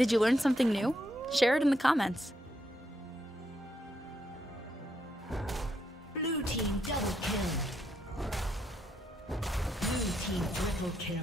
Did you learn something new? Share it in the comments. Blue team double kill. Blue team triple kill.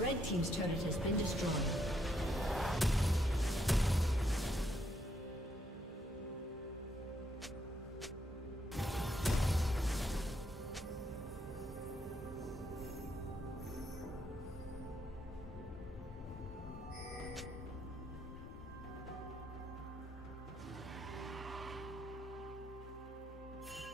Red Team's turret has been destroyed.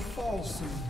Will fall soon.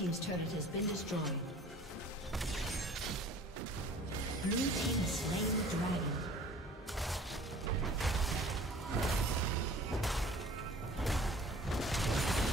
Team's turret has been destroyed. Blue team slain the dragon.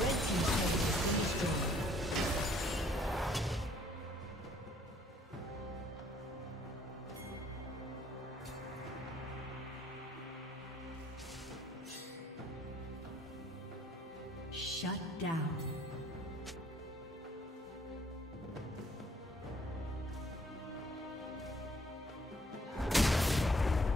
Red team's